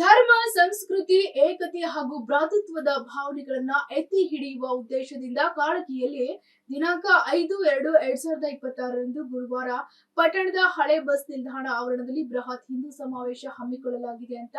ಧರ್ಮ, ಸಂಸ್ಕೃತಿ, ಏಕತೆ ಹಾಗೂ ಭ್ರಾತೃತ್ವದ ಭಾವನೆಗಳನ್ನ ಎತ್ತಿ ಹಿಡಿಯುವ ಉದ್ದೇಶದಿಂದ ಕಾಳಗಿಯಲ್ಲಿ ದಿನಾಂಕ ಐದು ಎರಡು ಎರಡ್ ಸಾವಿರದ ಇಪ್ಪತ್ತಾರರಂದು ಗುರುವಾರ ಪಟ್ಟಣದ ಹಳೆ ಬಸ್ ನಿಲ್ದಾಣ ಆವರಣದಲ್ಲಿ ಬೃಹತ್ ಹಿಂದೂ ಸಮಾವೇಶ ಹಮ್ಮಿಕೊಳ್ಳಲಾಗಿದೆ ಅಂತ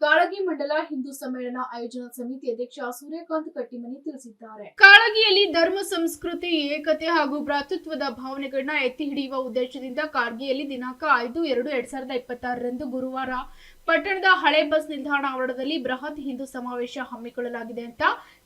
ಕಾಳಗಿ ಮಂಡಲ ಹಿಂದೂ ಸಮ್ಮೇಳನ ಆಯೋಜನಾ ಸಮಿತಿ ಅಧ್ಯಕ್ಷ ಸೂರ್ಯಕಾಂತ್ ಕಟ್ಟಿಮನಿ ತಿಳಿಸಿದ್ದಾರೆ. ಕಾಳಗಿಯಲ್ಲಿ ಧರ್ಮ, ಸಂಸ್ಕೃತಿ, ಏಕತೆ ಹಾಗೂ ಭ್ರಾತೃತ್ವದ ಭಾವನೆಗಳನ್ನ ಎತ್ತಿ ಹಿಡಿಯುವ ಉದ್ದೇಶದಿಂದ ಕಾಳಗಿಯಲ್ಲಿ ದಿನಾಂಕ ಐದು ಎರಡು ಎರಡ್ ಸಾವಿರದ ಇಪ್ಪತ್ತಾರರಂದು ಗುರುವಾರ ಪಟ್ಟಣದ ಹಳೆ ಬಸ್ ನಿಲ್ದಾಣ ಆವರಣದಲ್ಲಿ ಬೃಹತ್ ಹಿಂದೂ ಸಮಾವೇಶ ಹಮ್ಮಿಕೊಳ್ಳಲಾಗಿದೆ ಅಂತ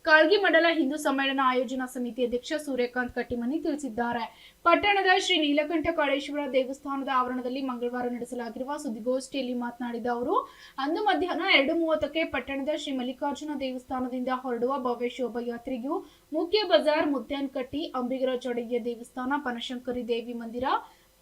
ಕಾಳ್ಗಿ ಮಂಡಲ ಹಿಂದೂ ಸಮ್ಮೇಳನ ಆಯೋಜನಾ ಸಮಿತಿ ಅಧ್ಯಕ್ಷ ಸೂರ್ಯಕಾಂತ್ ಕಟ್ಟಿಮನಿ ತಿಳಿಸಿದ್ದಾರೆ. ಪಟ್ಟಣದ ಶ್ರೀ ನೀಲಕಂಠ ಕಾಳೇಶ್ವರ ದೇವಸ್ಥಾನದ ಆವರಣದಲ್ಲಿ ಮಂಗಳವಾರ ನಡೆಸಲಾಗಿರುವ ಸುದ್ದಿಗೋಷ್ಠಿಯಲ್ಲಿ ಮಾತನಾಡಿದ ಅವರು, ಅಂದು ಮಧ್ಯಾಹ್ನ ಎರಡು ಮೂವತ್ತಕ್ಕೆ ಪಟ್ಟಣದ ಶ್ರೀ ಮಲ್ಲಿಕಾರ್ಜುನ ದೇವಸ್ಥಾನದಿಂದ ಹೊರಡುವ ಭವ್ಯ ಶೋಭಾಯಾತ್ರೆಗೂ ಮುಖ್ಯ ಬಜಾರ್ ಮುತ್ಯಾನ್ಕಟ್ಟಿ ಅಂಬಿಗರ ಚೊಡಗಿಯ ದೇವಸ್ಥಾನ, ಪನಶಂಕರಿ ದೇವಿ ಮಂದಿರ,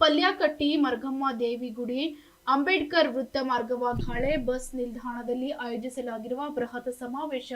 ಪಲ್ಯಾಕಟ್ಟಿ, ಮರ್ಗಮ್ಮ ದೇವಿ ಗುಡಿ ಅಂಬೇಡ್ಕರ್ ವೃತ್ತ ಮಾರ್ಗವಾಗಿ ಹಳೆ ಬಸ್ ನಿಲ್ದಾಣದಲ್ಲಿ ಆಯೋಜಿಸಲಾಗಿರುವ ಬೃಹತ್ ಸಮಾವೇಶ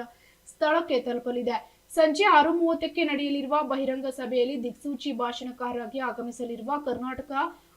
ಸ್ಥಳಕ್ಕೆ ತಲುಪಲಿದೆ. ಸಂಜೆ ಆರು ಮೂವತ್ತಕ್ಕೆ ನಡೆಯಲಿರುವ ಬಹಿರಂಗ ಸಭೆಯಲ್ಲಿ ದಿಕ್ಸೂಚಿ ಭಾಷಣಕಾರರಾಗಿ ಆಗಮಿಸಲಿರುವ ಕರ್ನಾಟಕ,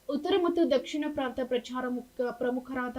ಉತ್ತರ ಮತ್ತು ದಕ್ಷಿಣ ಪ್ರಾಂತ ಪ್ರಚಾರ ಪ್ರಮುಖರಾದ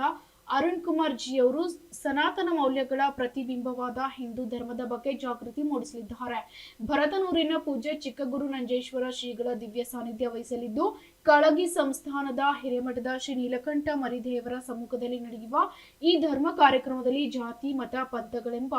ಅರುಣ್ ಕುಮಾರ್ ಜಿ ಅವರು ಸನಾತನ ಮೌಲ್ಯಗಳ ಪ್ರತಿಬಿಂಬವಾದ ಹಿಂದೂ ಧರ್ಮದ ಬಗ್ಗೆ ಜಾಗೃತಿ ಮೂಡಿಸಲಿದ್ದಾರೆ. ಭರತನೂರಿನ ಪೂಜೆ ಚಿಕ್ಕಗುರು ನಂಜೇಶ್ವರ ಶ್ರೀಗಳ ದಿವ್ಯ ಸಾನ್ನಿಧ್ಯ ವಹಿಸಲಿದ್ದು, ಕಳಗಿ ಸಂಸ್ಥಾನದ ಹಿರೇಮಠದ ಶ್ರೀ ನೀಲಕಂಠ ಮರಿದೇವರ ಸಮ್ಮುಖದಲ್ಲಿ ನಡೆಯುವ ಈ ಧರ್ಮ ಕಾರ್ಯಕ್ರಮದಲ್ಲಿ ಜಾತಿ, ಮತ, ಪಂಥಗಳೆಂಬ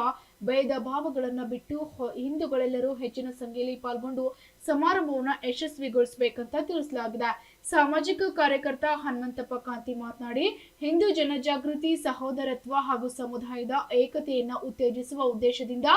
ಭೇದ ಭಾವಗಳನ್ನು ಬಿಟ್ಟು ಹಿಂದೂಗಳೆಲ್ಲರೂ ಹೆಚ್ಚಿನ ಸಂಖ್ಯೆಯಲ್ಲಿ ಪಾಲ್ಗೊಂಡು ಸಮಾರಂಭವನ್ನು ಯಶಸ್ವಿಗೊಳಿಸಬೇಕಂತ ತಿಳಿಸಲಾಗಿದೆ. ಸಾಮಾಜಿಕ ಕಾರ್ಯಕರ್ತ ಹನುಮಂತಪ್ಪ ಕಾಂತಿ ಮಾತನಾಡಿ, ಹಿಂದೂ ಜನಜಾಗೃತಿ, ಸಹೋದರತ್ವ ಹಾಗೂ ಸಮುದಾಯದ ಏಕತೆಯನ್ನು ಉತ್ತೇಜಿಸುವ ಉದ್ದೇಶದಿಂದ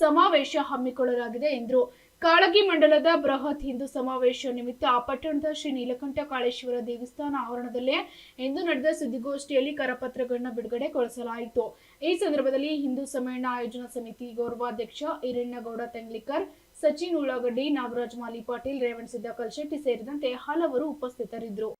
ಸಮಾವೇಶ ಹಮ್ಮಿಕೊಳ್ಳಲಾಗಿದೆ ಎಂದರು. ಕಾಳಗಿ ಮಂಡಲದ ಬೃಹತ್ ಹಿಂದೂ ಸಮಾವೇಶ ನಿಮಿತ್ತ ಪಟ್ಟಣದ ಶ್ರೀ ನೀಲಕಂಠ ಕಾಳೇಶ್ವರ ದೇವಸ್ಥಾನ ಆವರಣದಲ್ಲೇ ಇಂದು ನಡೆದ ಸುದ್ದಿಗೋಷ್ಠಿಯಲ್ಲಿ ಕರಪತ್ರಗಳನ್ನು ಬಿಡುಗಡೆಗೊಳಿಸಲಾಯಿತು ಈ ಸಂದರ್ಭದಲ್ಲಿ ಹಿಂದೂ ಸಮ್ಮೇಳನ ಆಯೋಜನಾ ಸಮಿತಿ ಗೌರವಾಧ್ಯಕ್ಷ ಈರಣ್ಣಗೌಡ ತೆಂಗ್ಲಿಕರ್, ಸಚಿನ್ ಉಳ್ಳಾಗಡ್ಡಿ, ನಾಗರಾಜ್ ಮಾಲಿ ಪಾಟೀಲ್ ರೇವಣ್ ಸಿದ್ದಾಕಲ್ ಶೆಟ್ಟಿ ಸೇರಿದಂತೆ ಹಲವರು ಉಪಸ್ಥಿತರಿದ್ದರು.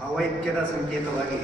ಭಾವೈಕ್ಯದ ಸಂಕೇತವಾಗಿ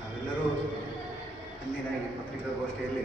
ನಾವೆಲ್ಲರೂ ಇಂದಿನ ಪತ್ರಿಕಾಗೋಷ್ಠಿಯಲ್ಲಿ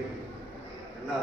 ಎಲ್ಲ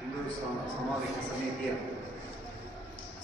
ಹಿಂದೂ ಸಮಾವೇಶ ಸಮಿತಿಯ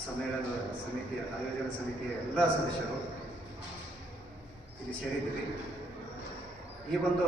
ಸಮ್ಮೇಳನ ಸಮಿತಿಯ ಆಯೋಜನಾ ಸಮಿತಿಯ ಎಲ್ಲ ಸದಸ್ಯರು ಇಲ್ಲಿ ಸೇರಿದ್ದೀವಿ. ಈ ಒಂದು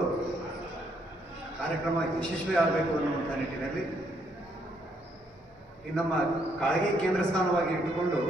ಕಾರ್ಯಕ್ರಮ ಯಶಸ್ವಿ ಆಗಬೇಕು ಅನ್ನುವಂಥ ನಿಟ್ಟಿನಲ್ಲಿ ಈ ನಮ್ಮ ಕಾಳಗಿ ಕೇಂದ್ರ ಸ್ಥಾನವಾಗಿ ಇಟ್ಟುಕೊಂಡು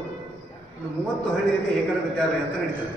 ಒಂದು ಮೂವತ್ತು ಹಳ್ಳಿಯಲ್ಲಿ ಏಕಲ ವಿದ್ಯಾಲಯ ಅಂತ ನಡೀತದೆ.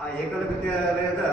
ಆ ಏಕಲ ವಿದ್ಯಾಲಯದ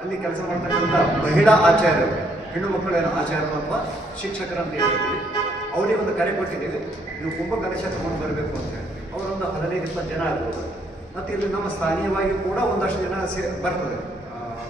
ಅಲ್ಲಿ ಕೆಲಸ ಮಾಡ್ತಕ್ಕಂಥ ಮಹಿಳಾ ಆಚಾರ್ಯರು ಹೆಣ್ಣು ಮಕ್ಕಳೇನು ಆಚಾರ್ಯರು ಅಥವಾ ಶಿಕ್ಷಕರು ಅಂತ ಹೇಳ್ತೀವಿ ಅವರಿಗೆ ಒಂದು ಕರೆ ಕೊಟ್ಟಿದ್ದೀವಿ. ನೀವು ಕುಂಭ ಗಣೇಶ ತಗೊಂಡು ಬರಬೇಕು ಅಂತ ಹೇಳಿ. ಅವರೊಂದು ಹದಿನೈದು ಜನ ಆಗ್ಬೋದು. ಮತ್ತು ಇಲ್ಲಿ ನಮ್ಮ ಸ್ಥಾನೀಯವಾಗಿ ಕೂಡ ಒಂದಷ್ಟು ಜನ ಸೇ ಬರ್ತದೆ.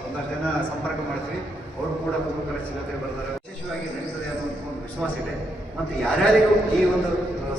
ಒಂದಷ್ಟು ಜನ ಸಂಪರ್ಕ ಮಾಡ್ತೀವಿ. ಅವರು ಕೂಡ ಕುಂಭ ಗಣೇಶ ಜೊತೆ ಬರ್ತಾರೆ. ವಿಶೇಷವಾಗಿ ನಡೀತದೆ ಅನ್ನೋ ಒಂದು ವಿಶ್ವಾಸ ಇದೆ. ಮತ್ತು ಯಾರ್ಯಾರಿಗೂ ಈ ಒಂದು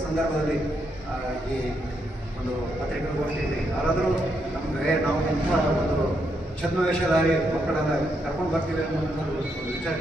ಸಂದರ್ಭದಲ್ಲಿ ಈ ಒಂದು ಪತ್ರಿಕಾಗೋಷ್ಠಿಯಲ್ಲಿ ಯಾರಾದರೂ ನಮಗೆ ನಾವು ಇಂಥ ಒಂದು ಛದ್ಮವೇಷಧಾರಿ ಮಕ್ಕಳನ್ನು ಕರ್ಕೊಂಡು ಬರ್ತೀವಿ ಅನ್ನೋದನ್ನು ಒಂದು ವಿಚಾರ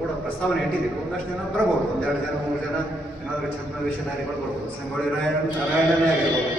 ಕೂಡ ಪ್ರಸ್ತಾವನೆ ಇಟ್ಟಿದ್ದೀವಿ. ಒಂದಷ್ಟು ಜನ ಬರ್ಬೋದು ಒಂದೆರಡು ಜನ, ಮೂರು ಜನ, ಏನಾದರೂ ಛದ್ಮವೇಷಧಾರಿಗಳು ಬರ್ಬೋದು. ಸಂಗೊಳ್ಳಿ ರಾಯಣ ನಾರಾಯಣನೇ ಆಗಿರ್ಬೋದು.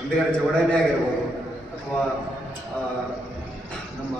ಅಂಬಿಗರ ಚೌಡನೇ ಆಗಿರ್ಬೋದು. ಅಥವಾ ನಮ್ಮ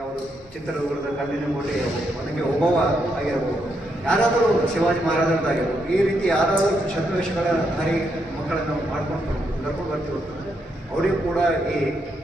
ಯಾವುದು ಚಿತ್ರದುರ್ಗದ ಕಲ್ಲಿನ ಕೋಟೆ ಅದಕ್ಕೆ ಒಬ್ಬವ ಆಗಿರ್ಬೋದು. ಯಾರಾದರೂ ಶಿವಾಜಿ ಮಹಾರಾಜರದ್ದಾಗಿರ್ಬೋದು, ಈ ರೀತಿ ಯಾರಾದರೂ ಛದ್ಮವೇಷಗಳ ಹರಿ ಮಕ್ಕಳನ್ನು ಮಾಡ್ಕೊಂಡು ಕರ್ಕೊಂಡು ಬರ್ತೀವಿ ಅಂತಂದರೆ, ಅವರಿಗೂ ಕೂಡ ಈ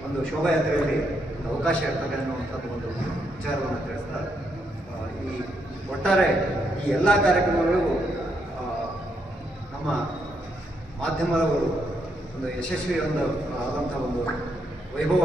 ಒಂದು ಶೋಭಾಯಾತ್ರೆಯಲ್ಲಿ ಒಂದು ಅವಕಾಶ ಇರ್ತದೆ ಅನ್ನುವಂಥದ್ದು ಒಂದು ವಿಚಾರವನ್ನು ತಿಳಿಸ್ತಾ ಈ ಒಟ್ಟಾರೆ ಈ ಎಲ್ಲ ಕಾರ್ಯಕ್ರಮಗಳಿಗೂ ನಮ್ಮ ಮಾಧ್ಯಮದವರು ಒಂದು ಯಶಸ್ವಿ ಒಂದು ಆದಂಥ ಒಂದು ವೈಭವ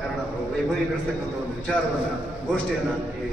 ಕಾರಣ, ವೈಭವೀಕರಿಸ್ತಕ್ಕಂಥ ಒಂದು ವಿಚಾರವನ್ನು, ಗೋಷ್ಠಿಯನ್ನು ಈ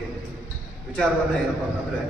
ವಿಚಾರವನ್ನು ಏನಪ್ಪ ಅಂತಂದರೆ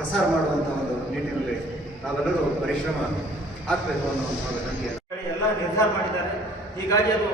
ಪ್ರಸಾರ ಮಾಡುವಂಥ ಒಂದು ನಿಟ್ಟಿನಲ್ಲಿ ನಾವೆಲ್ಲರೂ ಪರಿಶ್ರಮ ಹಾಕಬೇಕು ಅನ್ನೋ ವಿನಂತಿ ಎಲ್ಲ ನಿರ್ಧಾರ ಮಾಡಿದ್ದಾರೆ. ಹೀಗಾಗಿ ಅದು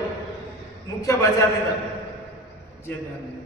ಮುಖ್ಯ ಬಜಾರ್ನಿಂದ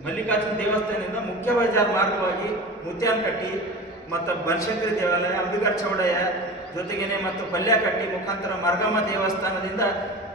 ಮಲ್ಲಿಕಾರ್ಜುನ ದೇವಸ್ಥಾನದಿಂದ ಮುಖ್ಯ ಬಜಾರ್ ಮಾರ್ಗವಾಗಿ ಮುತ್ಯಾನಕಟ್ಟಿ ಮತ್ತು ಬನಶಂಕರಿ ದೇವಾಲಯ, ಅಂಬಿಗರ್ ಚೌಡಯ್ಯ ಜೊತೆಗೇನೆ ಮತ್ತು ಪಲ್ಯಕಟ್ಟಿ ಮುಖಾಂತರ ಮರ್ಗಮ್ಮ ದೇವಸ್ಥಾನದಿಂದ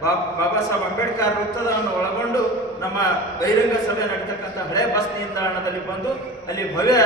ಬಾಬಾ ಸಾಹೇಬ್ ಅಂಬೇಡ್ಕರ್ ವೃತ್ತದವನ್ನು ಒಳಗೊಂಡು ನಮ್ಮ ಬಹಿರಂಗ ಸಭೆ ನಡೀತಕ್ಕಂಥ ಹಳೆ ಬಸ್ ನಿಲ್ದಾಣದಲ್ಲಿ ಬಂದು ಅಲ್ಲಿ ಭವ್ಯ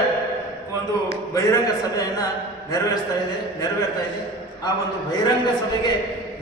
ಒಂದು ಬಹಿರಂಗ ಸಭೆಯನ್ನು ನೆರವೇರಿಸ್ತಾ ಇದೆ, ನೆರವೇರ್ತಾ ಇದೆ. ಆ ಒಂದು ಬಹಿರಂಗ ಸಭೆಗೆ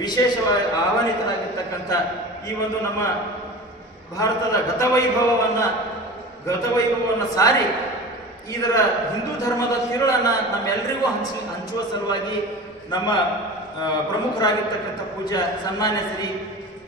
ವಿಶೇಷವಾಗಿ ಆಹ್ವಾನಿತರಾಗಿರ್ತಕ್ಕಂಥ ಈ ಒಂದು ನಮ್ಮ ಭಾರತದ ಗತವೈಭವವನ್ನು ಗತವೈಭವವನ್ನು ಸಾರಿ ಇದರ ಹಿಂದೂ ಧರ್ಮದ ತಿರುಳನ್ನು ನಮ್ಮೆಲ್ಲರಿಗೂ ಹಂಚಿ, ಹಂಚುವ ಸಲುವಾಗಿ ನಮ್ಮ ಪ್ರಮುಖರಾಗಿರ್ತಕ್ಕಂಥ ಪೂಜಾ ಸನ್ಮಾನ್ಯ ಶ್ರೀ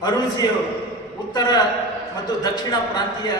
ಅರುಣ್ ಸಿಯವರು ಉತ್ತರ ಮತ್ತು ದಕ್ಷಿಣ ಪ್ರಾಂತೀಯ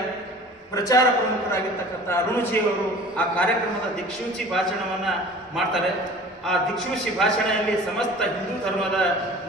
ಪ್ರಚಾರ ಪ್ರಮುಖರಾಗಿರ್ತಕ್ಕಂಥ ಅರುಣ್ ಜಿ ಅವರು ಆ ಕಾರ್ಯಕ್ರಮದ ದಿಕ್ಸೂಚಿ ಭಾಷಣವನ್ನ ಮಾಡ್ತಾರೆ. ಆ ದಿಕ್ಸೂಚಿ ಭಾಷಣದಲ್ಲಿ ಸಮಸ್ತ ಹಿಂದೂ ಧರ್ಮದ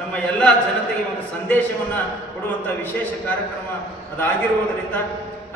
ನಮ್ಮ ಎಲ್ಲ ಜನತೆಗೆ ಒಂದು ಸಂದೇಶವನ್ನ ಕೊಡುವಂಥ ವಿಶೇಷ ಕಾರ್ಯಕ್ರಮ ಅದಾಗಿರುವುದರಿಂದ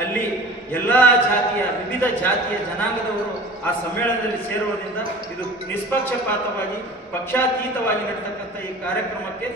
ಅಲ್ಲಿ ಎಲ್ಲ ಜಾತಿಯ, ವಿವಿಧ ಜಾತಿಯ ಜನಾಂಗದವರು ಆ ಸಮ್ಮೇಳನದಲ್ಲಿ ಸೇರುವುದರಿಂದ ಇದು ನಿಷ್ಪಕ್ಷಪಾತವಾಗಿ, ಪಕ್ಷಾತೀತವಾಗಿ ನಡೀತಕ್ಕಂಥ ಈ ಕಾರ್ಯಕ್ರಮಕ್ಕೆ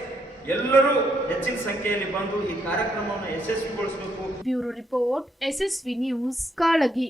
ಎಲ್ಲರೂ ಹೆಚ್ಚಿನ ಸಂಖ್ಯೆಯಲ್ಲಿ ಬಂದು ಈ ಕಾರ್ಯಕ್ರಮವನ್ನು ಯಶಸ್ವಿಗೊಳಿಸಬೇಕು. Bureau report SSV news Kalagi.